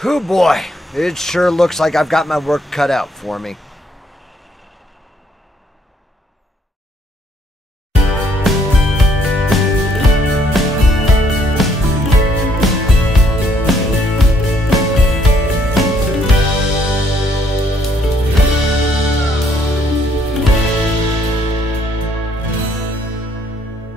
Whew boy, it sure looks like I've got my work cut out for me.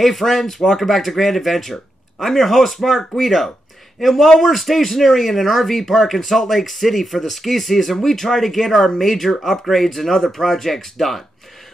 Hey friends, welcome back to Grand Adventure. I'm your host, Mark Guido. And while we're stationary in an RV park in Salt Lake City for the ski season, we try to get our major upgrades and other projects done.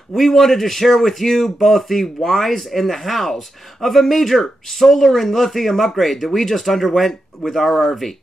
We wanted to share with you both the whys and the hows of a major solar and lithium upgrade that we just underwent with our RV.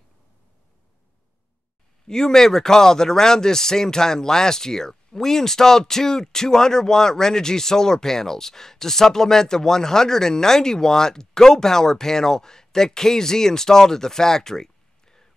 You may recall that around this same time last year, we installed two 200 watt Renogy solar panels to supplement the 190 watt Go Power panel that KZ installed at the factory.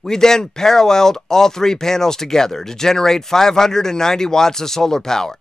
We then paralleled all three panels together to generate 590 watts of solar power.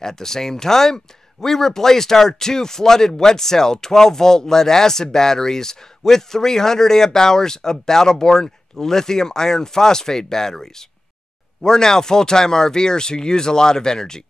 At the same time, we replaced our two flooded wet cell 12 volt lead acid batteries with 300 amp hours of Battle lithium iron phosphate batteries. We're now full time RVers who use a lot of energy.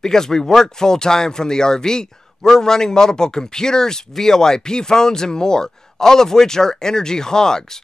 Because we work full time from the RV, we're running multiple computers, VoIP phones, and more, all of which are energy hogs.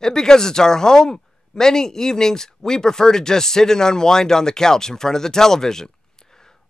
And because it's our home, many evenings we prefer to just sit and unwind on the couch in front of the television.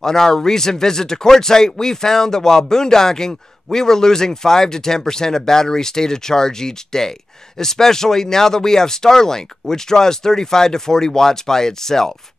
On our recent visit to Quartzsite, we found that while boondocking, we were losing 5 to 10% of battery state of charge each day, especially now that we have Starlink, which draws 35 to 40 watts by itself.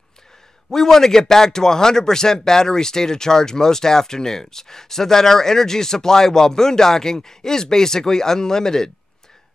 We want to get back to 100% battery state of charge most afternoons, so that our energy supply while boondocking is basically unlimited.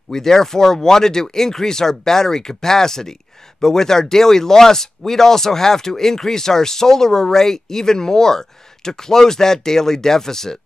We therefore wanted to increase our battery capacity, but with our daily loss, we'd also have to increase our solar array even more to close that daily deficit.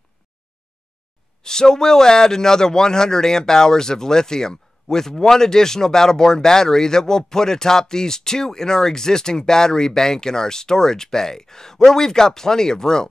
So we'll add another 100 amp hours of lithium with one additional Battle Born battery that we'll put atop these two in our existing battery bank in our storage bay, where we've got plenty of room.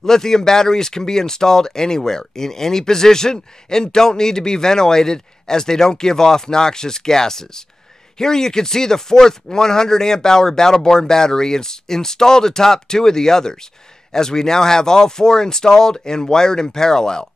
Lithium batteries can be installed anywhere, in any position, and don't need to be ventilated as they don't give off noxious gases. Here you can see the fourth 100 amp hour Battle Born battery ins- installed atop two of the others, as we now have all four installed and wired in parallel.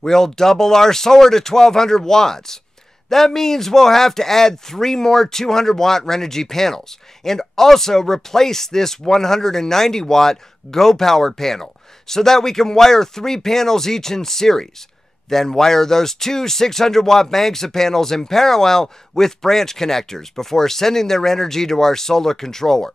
We'll double our solar to 1200 watts. That means we'll have to add three more 200 watt Renogy panels and also replace this 190 watt Go Power panel so that we can wire three panels each in series. Then wire those two 600 watt banks of panels in parallel with branch connectors before sending their energy to our solar controller.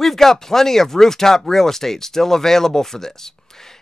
We've got plenty of rooftop real estate still available for this.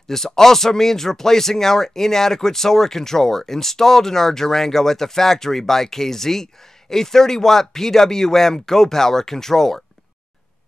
This also means replacing our inadequate solar controller installed in our Durango at the factory by KZ, a 30 watt PWM Go Power controller.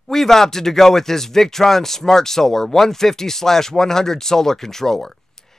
We've opted to go with this Victron SmartSolar 150 100 solar controller.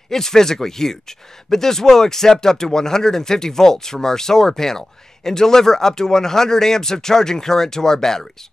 It's physically huge, but this will accept up to 150 volts from our solar panel and deliver up to 100 amps of charging current to our batteries.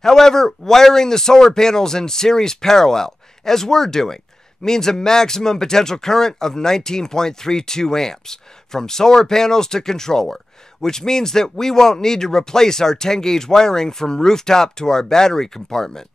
However, wiring the solar panels in series parallel, as we're doing, means a maximum potential current of 19.32 amps from solar panels to controller, which means that we won't need to replace our 10 gauge wiring from rooftop to our battery compartment.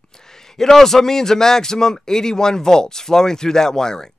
It also means a maximum 81 volts flowing through that wiring.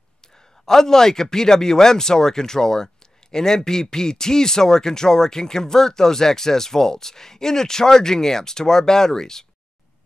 Unlike a PWM solar controller, an MPPT solar controller can convert those excess volts into charging amps to our batteries.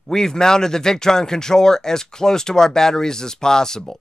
We've mounted the Victron controller as close to our batteries as possible.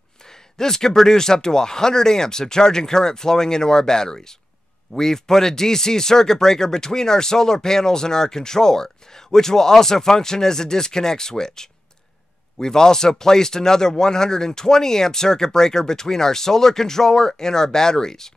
This can produce up to 100 amps of charging current flowing into our batteries. We've put a DC circuit breaker between our solar panels and our controller, which will also function as a disconnect switch. We've also placed another 120 amp circuit breaker between our solar controller and our batteries.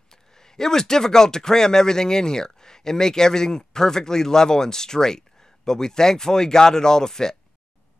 It was difficult to cram everything in here and make everything perfectly level and straight, but we thankfully got it all to fit.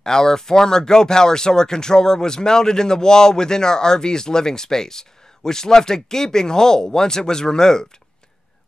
Our former Go Power solar controller was mounted in the wall within our RV's living space, which left a gaping hole once it was removed.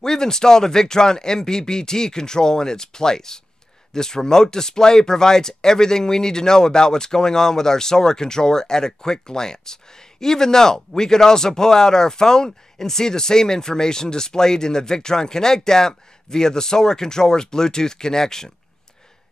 We've installed a Victron MPPT control in its place. This remote display provides everything we need to know about what's going on with our solar controller at a quick glance. Even though we could also pull out our phone and see the same information displayed in the Victron Connect app via the solar controller's Bluetooth connection.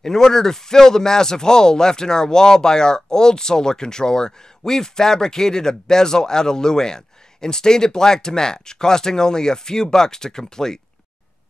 In order to fill the massive hole left in our wall by our old solar controller, we've fabricated a bezel out of Luan and stained it black to match, costing only a few bucks to complete.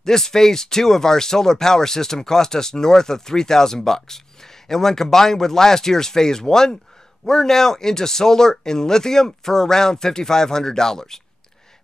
This phase 2 of our solar power system cost us north of 3000 bucks. And when combined with last year's phase 1, we're now into solar and lithium for around $5500.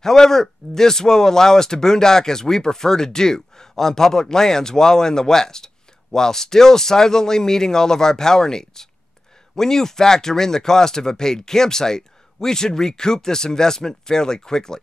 However, this will allow us to boondock as we prefer to do on public lands while in the West, while still silently meeting all of our power needs. When you factor in the cost of a paid campsite, we should recoup this investment fairly quickly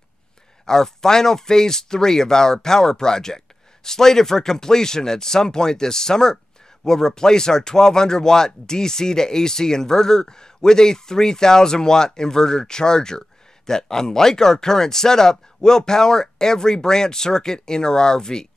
our final phase three of our power project, slated for completion at some point this summer, will replace our 1200 watt DC to AC inverter with a 3000 watt inverter charger that, unlike our current setup, will power every branch circuit in our RV.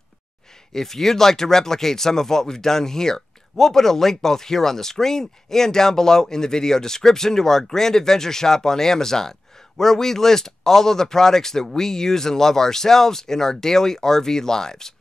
If you'd like to replicate some of what we've done here, we'll put a link both here on the screen and down below in the video description to our Grand Adventure shop on Amazon where we list all of the products that we use and love ourselves in our daily RV lives.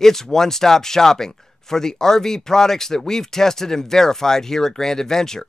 It's one stop shopping for the RV products that we've tested and verified here at Grand Adventure.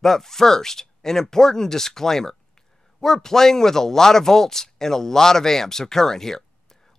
But first, an important disclaimer we're playing with a lot of volts and a lot of amps of current here.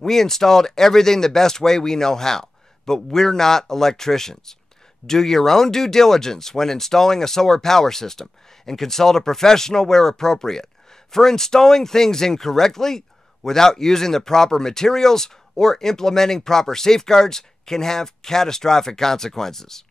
We installed everything the best way we know how, but we're not electricians. Do your own due diligence when installing a solar power system and consult a professional where appropriate for installing things incorrectly without using the proper materials or implementing proper safeguards can have catastrophic consequences.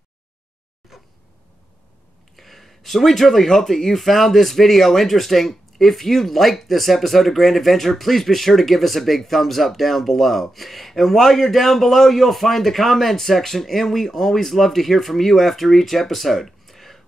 So we truly hope that you found this video interesting. If you liked this episode of Grand Adventure, please be sure to give us a big thumbs up down below. And while you're down below, you'll find the comment section, and we always love to hear from you after each episode.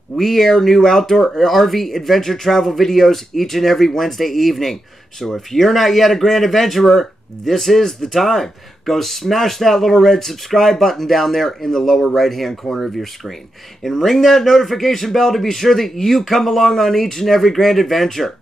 We air new outdoor uh, RV adventure travel videos each and every Wednesday evening. So if you're not yet a grand adventurer, this is the time. Go smash that little red subscribe button down there in the lower right hand corner of your screen. And ring that notification bell to be sure that you come along on each and every grand adventure.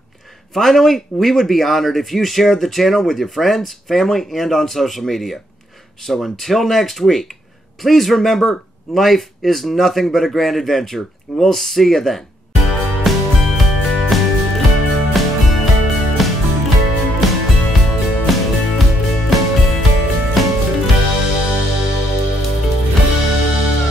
Finally, we would be honored if you shared the channel with your friends, family, and on social media. So until next week, please remember Life is nothing but a grand adventure. We'll see you then.